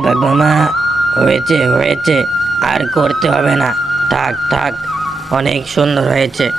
বাগমামা হয়েছে হয়েছে আর করতে হবে না। থাক থাক অনেক সুন্দর হয়েছে।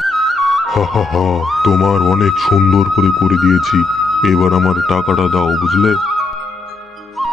হা হা হা তোমার অনেক সুন্দর করে করে দিয়েছি। এবার আমার টাকাটা দাও বুঝলে?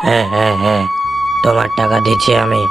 হ্যাঁ হ্যাঁ হ্যাঁ তোমার টাকা দিচ্ছি আমি।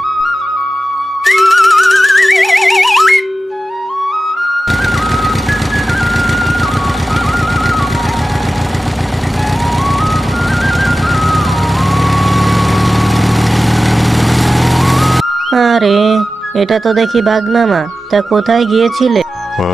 এটা তো দেখি বাগনামা। তা কোথায় গিয়েছিলে?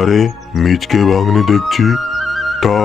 আরে মিচকে ভাগ্নে দেখছি। তা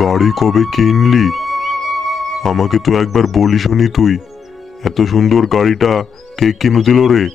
গাড়ি কবে কিনলি? আমাকে তো একবার বলিসনি তুই। এত সুন্দর গাড়িটা কে কিনে দিল রে?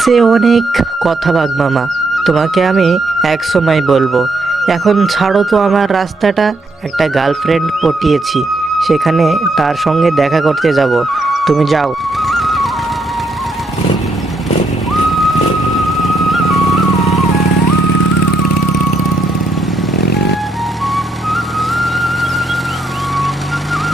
সে অনেক কথা বাগমামা তোমাকে আমি এক সময় বলব। এখন ছাড়ো তো আমার রাস্তাটা। একটা গার্লফ্রেন্ড পটিয়েছি। সেখানে তার সঙ্গে দেখা করতে যাব। তুমি যাও।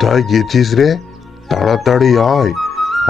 কোথায় গেছিস রে? তাড়াতাড়ি আয়।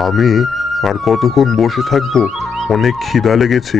আমি আর কতক্ষণ বসে থাকব? অনেক খিদা লেগেছে।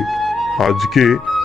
আজকে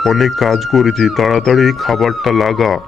অনেক কাজ করেছি। তাড়াতাড়ি খাবারটা লাগা।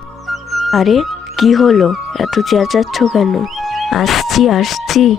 আরে, কি হলো? এত চেঁচাচ্ছ কেন? আসছি আসছি।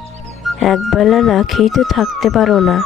একবেলা না খেয়ে তো থাকতে পারো না।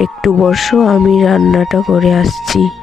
একটু বসো, আমি রান্নাটা করে আসছি।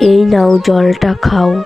এই নাও জলটা খাও।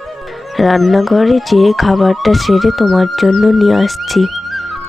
রান্নাঘরে যেয়ে খাবারটা সেরে তোমার জন্য নিয়ে আসছি।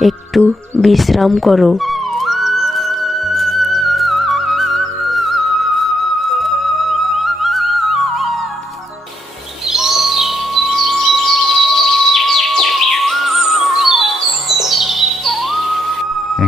একটু বিশ্রাম করো।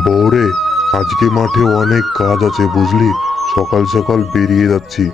বউরে, আজকে মাঠে অনেক কাজ আছে বুঝলি? সকাল সকাল বেরিয়ে যাচ্ছি।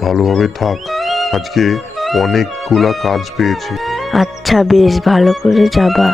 ভালোভাবে থাক। আজকে অনেকগুলা কাজ পেয়েছি। আচ্ছা বেশ ভালো করে যাবা।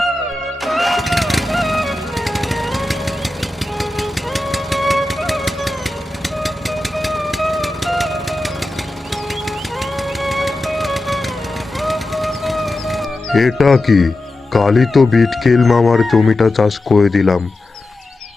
এটা কি? কালই তো বিটকেল মামার জমিটা চাষ করে দিলাম।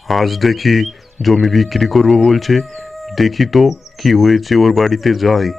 আজ দেখি জমি বিক্রি করব বলছে। দেখি তো কি হয়েছে ওর বাড়িতে যাই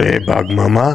আরে বাঘ মামা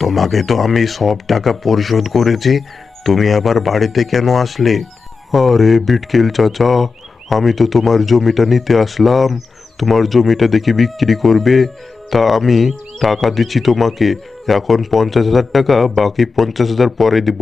তোমাকে তো আমি সব টাকা পরিশোধ করেছি তুমি আবার বাড়িতে কেন আসলে? আরে বিটকেল চাচা আমি তো তোমার জমিটা নিতে আসলাম তোমার জমিটা দেখি বিক্রি করবে তা আমি টাকা দিচ্ছি তোমাকে এখন পঞ্চাশ হাজার টাকা বাকি পঞ্চাশ হাজার পরে দিব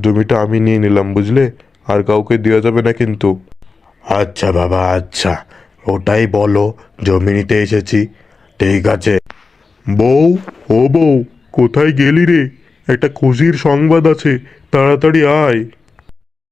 জমিটা আমি নিয়ে নিলাম বুঝলে? আর কাউকে দেওয়া যাবে না কিন্তু। আচ্ছা বাবা আচ্ছা ওটাই বলো জমি নিতে এসেছি ঠিক আছে। বউ ও বউ কোথায় গেলি রে? একটা খুশির সংবাদ আছে তাড়াতাড়ি আয়।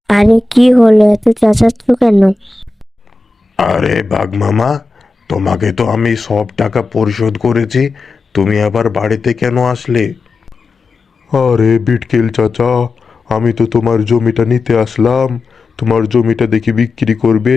আরে কি হলো এত চেঁচাচ্ছ কেন? আরে বাঘ মামা তোমাকে তো আমি সব টাকা পরিশোধ করেছি তুমি আবার বাড়িতে কেন আসলে? আরে বিটকেল চাচা আমি তো তোমার জমিটা নিতে আসলাম তোমার জমিটা দেখি বিক্রি করবে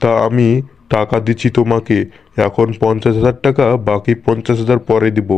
তা আমি টাকা দিচ্ছি তোমাকে। এখন পঞ্চাশ হাজার টাকা বাকি পঞ্চাশ হাজার পরে দিব।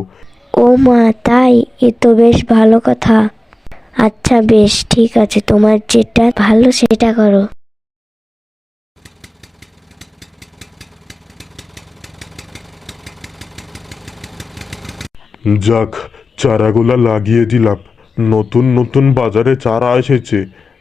ও মা তাই? এ তো বেশ ভালো কথা। আচ্ছা বেশ ঠিক আছে। তোমার যেটা ভালো সেটা করো। যাক চারাগুলা লাগিয়ে দিলাম। নতুন নতুন বাজারে চারা এসেছে।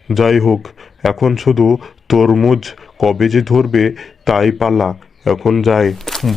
যাই হোক এখন শুধু তরমুজ কবে যে ধরবে তাই পালা এখন যাই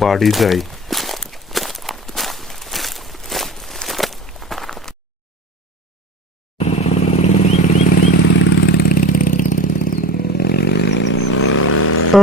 বাড়ি যাই।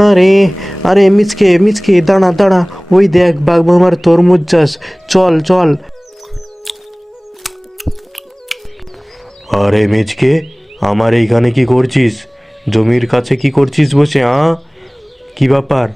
আরে আরে মিচকে মিচকে দাঁড়া দাঁড়া ওই দেখ বাগমামার তরমুজ চাষ চল চল। আরে মেজকে আমার এইখানে কি করছিস? জমির কাছে কি করছিস বসে, আ? কি ব্যাপার?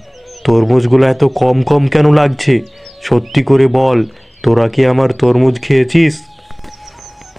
তরমুজগুলো এত কম কম কেন লাগছে? সত্যি করে বল, তোরা কি আমার তরমুজ খেয়েছিস?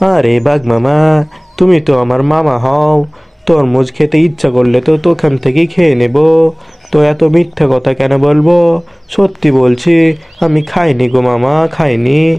আরে বাঘ মামা, তুমি তো আমার মামা হও। তরমুজ খেতে ইচ্ছা করলে তো তোখান থেকেই খেয়ে নেব। তো এত মিথ্যা কথা কেন বলব? সত্যি বলছি, আমি খাইনি গো মামা, খাইনি।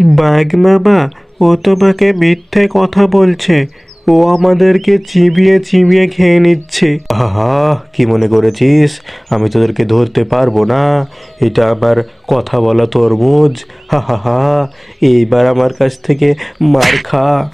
বাঘ মামা, ও তোমাকে মিথ্যে কথা বলছে। ও আমাদেরকে চিবিয়ে চিবিয়ে খেয়ে নিচ্ছে। আহা কি মনে করেছিস? আমি তোদেরকে ধরতে পারব না। এটা আমার কথা বলা তরমুজ। হা হা হা এইবার আমার কাছ থেকে মার খা।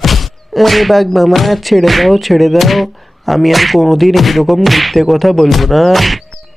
আরে বাঘ মামা ছেড়ে দাও ছেড়ে দাও। আমি আর কোনোদিন এইরকম মিথ্যে কথা বলব না।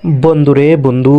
বন্ধু রে বন্ধু,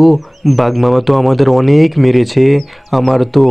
বাঘ মামা তো আমাদের অনেক মেরেছে। আমার তো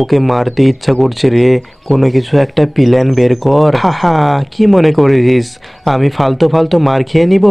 ওকে মারতে ইচ্ছা করছে রে। কোনো কিছু একটা প্ল্যান বের কর। হা হা, কি মনে করেছিস আমি ফালতু ফালতু মার খেয়ে নিব?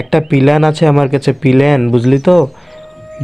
একটা প্ল্যান আছে আমার কাছে প্ল্যান বুঝলি তো?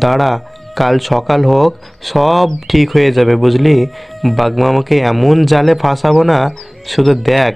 দাঁড়া, কাল সকাল হোক, সব ঠিক হয়ে যাবে, বুঝলি? বাগমামাকে এমন জালে ফাঁসাবো না, শুধু দেখ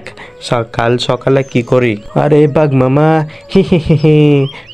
কাল সকালে কি করি। আরে বাগমামা হি হি হি।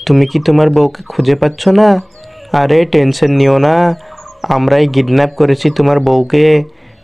তুমি কি তোমার বউকে খুঁজে পাচ্ছ না? আরে, টেনশন নিও না। আমরাই কিডন্যাপ করেছি তোমার বউকে।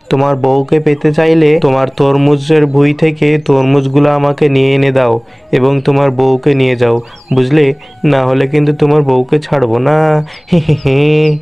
তোমার বউকে পেতে চাইলে তোমার তরমুজের ভুঁই থেকে তরমুজগুলো আমাকে নিয়ে এনে দাও এবং তোমার বউকে নিয়ে যাও, বুঝলে? না হলে কিন্তু তোমার বউকে ছাড়বো না।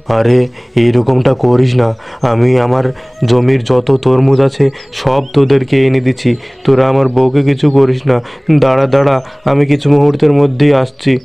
আরে, এইরকমটা করিস না। আমি আমার জমির যত তরমুজ আছে সব তোদেরকে এনে দিচ্ছি। তোরা আমার বউকে কিছু করিস না। দাঁড়া দাঁড়া। আমি কিছু মুহূর্তের মধ্যেই আসছি।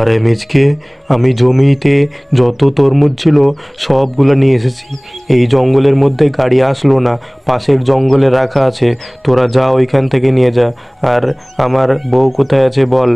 আরে মিজকে, আমি জমিতে যত তরমুজ ছিল সবগুলো নিয়ে এসেছি। এই জঙ্গলের মধ্যে গাড়ি আসলো না, পাশের জঙ্গলে রাখা আছে। তোরা যা ওইখান থেকে নিয়ে যা। আর আমার বউ কোথায় আছে বল,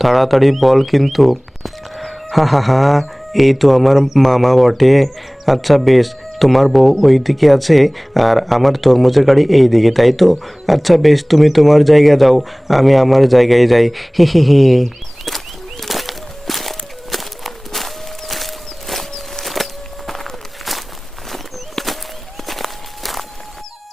তাড়াতাড়ি বল কিন্তু। হা হা হা, এই তো আমার মামা বটে। আচ্ছা বেশ, তোমার বউ ওই দিকে আছে আর আমার তরমুজের গাড়ি এই দিকে তাই তো? আচ্ছা বেশ, তুমি তোমার জায়গায় যাও, আমি আমার জায়গায় যাই। হি হি হি।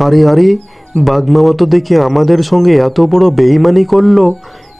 আরে আরে, বাগমামা তো দেখে আমাদের সঙ্গে এত বড় বেইমানি করল।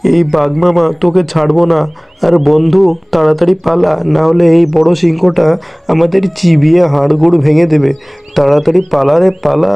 এই বাগমামা, তোকে ছাড়বো না। আর বন্ধু, তাড়াতাড়ি পালা না হলে এই বড় সিংহটা আমাদের চিবিয়ে হাড়গুড় ভেঙে দেবে। তাড়াতাড়ি পালা রে, পালা।